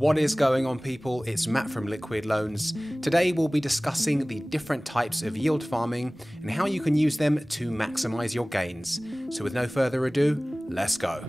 What is going on people? It's Matt from Liquid Loans. Today we'll be discussing the different types of yield farming and how you can use them to maximize your gains. So with no further ado, let's go.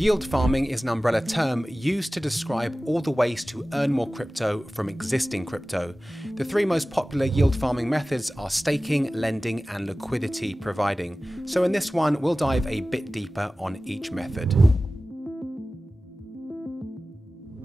Yield farming is an umbrella term used to describe all the ways to earn more crypto from existing crypto. The three most popular yield farming methods are staking, lending, and liquidity providing. So in this one, we'll dive a bit deeper on each method.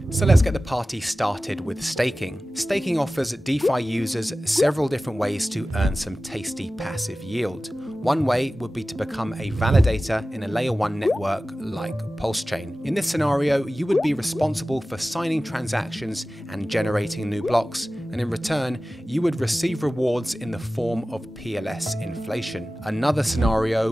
So let's get the party started with staking. Staking offers DeFi users several different ways to earn some tasty passive yield. One way would be to become a validator in a layer 1 network like PulseChain. In this scenario, you would be responsible for signing transactions and generating new blocks, and in return, you would receive rewards in the form of PLS inflation. Another scenario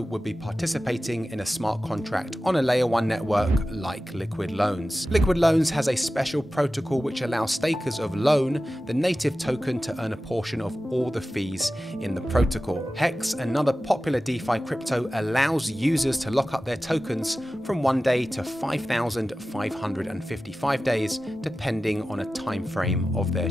would be participating in a smart contract on a layer 1 network like Liquid Loans. Liquid Loans has a special protocol which allows stakers of Loan, the native token, to earn a portion of all the fees in the protocol. Hex, another popular popular DeFi crypto allows users to lock up their tokens from one day to 5,555 days, depending on a time frame of their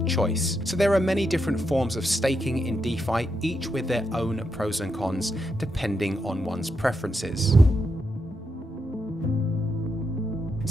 choice. So there are many different forms of staking in DeFi, each with their own pros and cons, depending on one's preferences.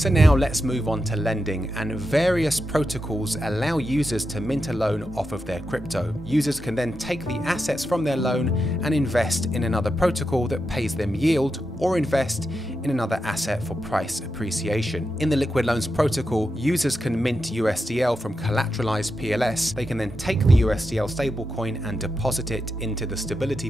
So now let's move on to lending and various protocols allow users to mint a loan off of their crypto. Users can then take the assets from their loan and invest in another protocol that pays them yield or invest in another asset for price appreciation. In the Liquid Loans protocol, users can mint USDL from collateralized PLS. They can then take the USDL stablecoin and deposit it into the stability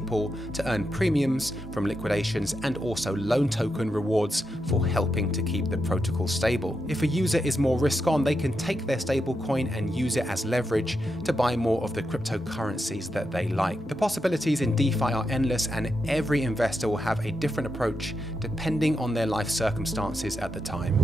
pool to earn premiums from liquidations and also loan token rewards for helping to keep the protocol protocol stable. If a user is more risk on, they can take their stablecoin and use it as leverage to buy more of the cryptocurrencies that they like. The possibilities in DeFi are endless and every investor will have a different approach depending on their life circumstances at the time.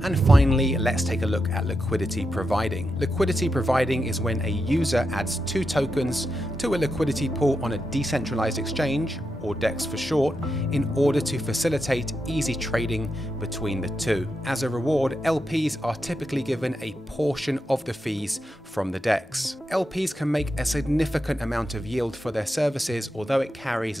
And finally, let's take a look at liquidity providing. Liquidity providing is when a user adds two tokens to a liquidity pool on a decentralized exchange, or DEX for short, in order to facilitate easy trading between the two. As a reward, LPs are typically given a portion of the fees from the DEX. LPs can make a significant amount of yield for their services, although it carries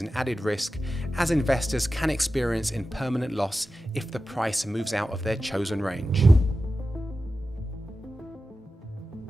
an added risk, as investors can experience impermanent loss if the price moves out of their chosen range.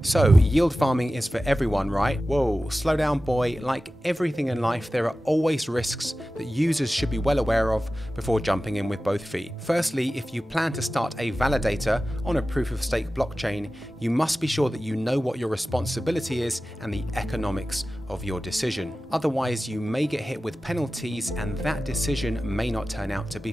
So, yield farming is for everyone, right? Whoa, slow down, boy. Like everything in life, there are always risks that users should be well aware of before jumping in with both feet. Firstly, if you plan to start a validator on a proof of stake blockchain, you must be sure that you know what your responsibility is and the economics of your decision. Otherwise, you may get hit with penalties and that decision may not turn out to be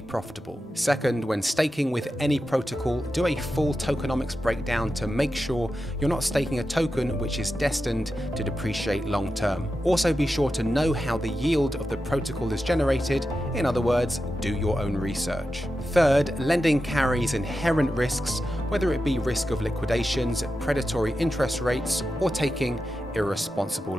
profitable. Second, when staking with any protocol, do a full tokenomics breakdown to make sure you're not staking a token which is destined to depreciate long term. Also be sure to know how the yield of the protocol is generated, in other words, do your own research. Third, lending carries inherent risks, whether it be risk of liquidations, predatory interest rates, or taking irresponsible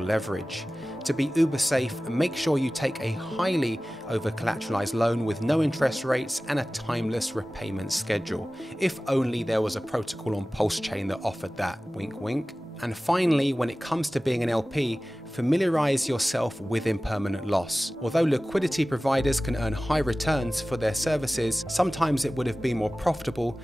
leverage. To be uber safe, make sure you take a highly over collateralized loan with no interest rates and a timeless repayment schedule, if only there was a protocol on Pulse Chain that offered that. Wink, wink. And finally, when it comes to being an LP, familiarize yourself with impermanent loss. Although liquidity providers can earn high returns for their services, sometimes it would have been more profitable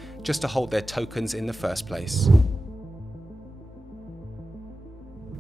just to hold their tokens in the first place.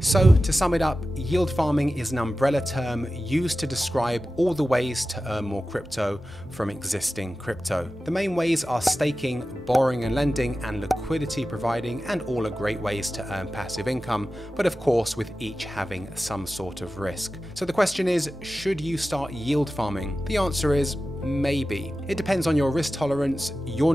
So, to sum it up, yield farming is an umbrella term used to describe all the ways to earn more crypto from existing crypto. The main ways are staking, borrowing and lending, and liquidity providing, and all are great ways to earn passive income, but of course, with each having some sort of risk. So, the question is should you start yield farming? The answer is Maybe. It depends on your risk tolerance, your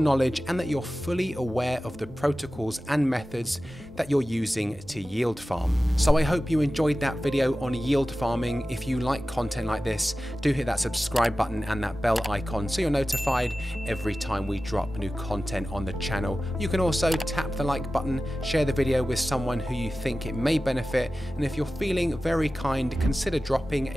knowledge, and that you're fully aware of the protocols and methods that you're using to yield farm. So I hope you enjoyed that video on yield farming. If you like content like this, do hit that subscribe button and that bell icon so you're notified every time we drop new content on the channel. You can also tap the like button, share the video with someone who you think it may benefit, and if you're feeling very kind, consider dropping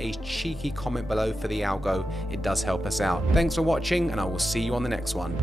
a cheeky comment below for the algo. It does help us out. Thanks for watching, and I will see you on the next one.